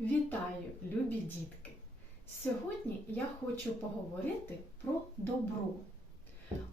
Вітаю, любі дітки! Сьогодні я хочу поговорити про добро.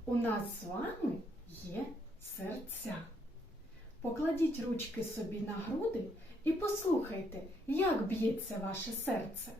У нас з вами є серця. Покладіть ручки собі на груди і послухайте, як б'ється ваше серце.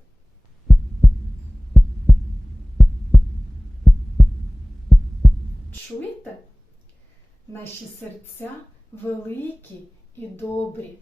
Чуєте? Наші серця великі і добрі.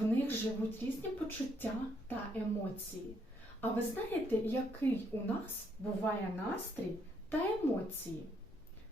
В них живуть різні почуття та емоції. А ви знаєте, який у нас буває настрій та емоції?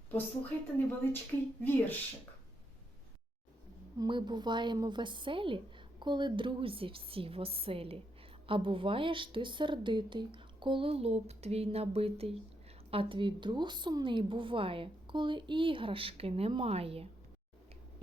Послухайте невеличкий віршик. Ми буваємо веселі, коли друзі всі в оселі. А буваєш ти сердитий, коли лоб твій набитий. А твій друг сумний буває, коли іграшки немає.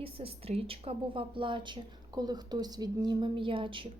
І сестричка, бува, плаче, коли хтось відніме м'ячик.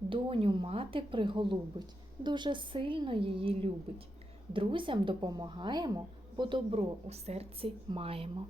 Доню мати приголубить, дуже сильно її любить. Друзям допомагаємо, бо добро у серці маємо.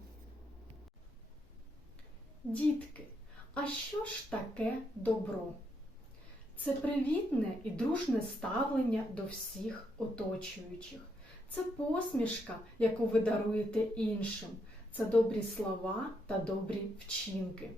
Дітки, а що ж таке добро? Це привітне і дружне ставлення до всіх оточуючих. Це посмішка, яку ви даруєте іншим. Це добрі слова та добрі вчинки.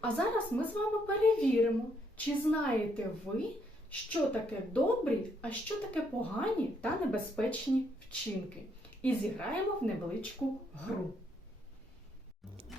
А зараз ми з вами перевіримо, чи знаєте ви, що таке добрі, а що таке погані та небезпечні вчинки. І зіграємо в невеличку гру.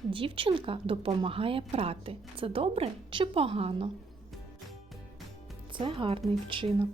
Дівчинка допомагає прати. Це добре чи погано? Це гарний вчинок.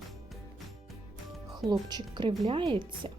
Хлопчик кривляється.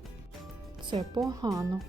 Це погано.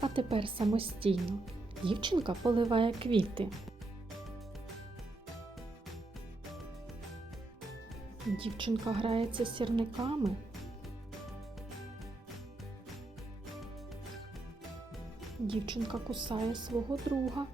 А тепер самостійно. Дівчинка поливає квіти. Дівчинка грається сірниками. Дівчинка кусає свого друга.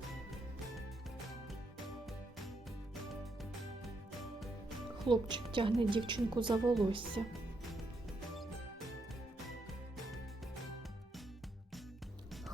Хлопчик тягне дівчинку за волосся.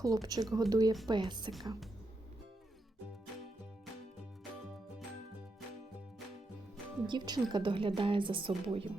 Хлопчик годує песика. Дівчинка доглядає за собою.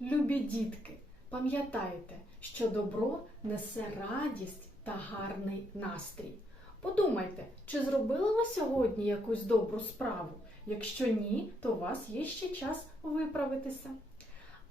Любі дітки, пам'ятайте, що добро несе радість та гарний настрій. Подумайте, чи зробили ви сьогодні якусь добру справу? Якщо ні, то у вас є ще час виправитися.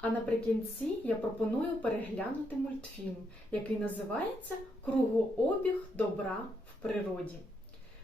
А наприкінці я пропоную переглянути мультфільм, який називається Кругообіг добра в природі.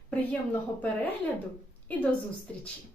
Приємного перегляду і до зустрічі!